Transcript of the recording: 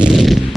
you.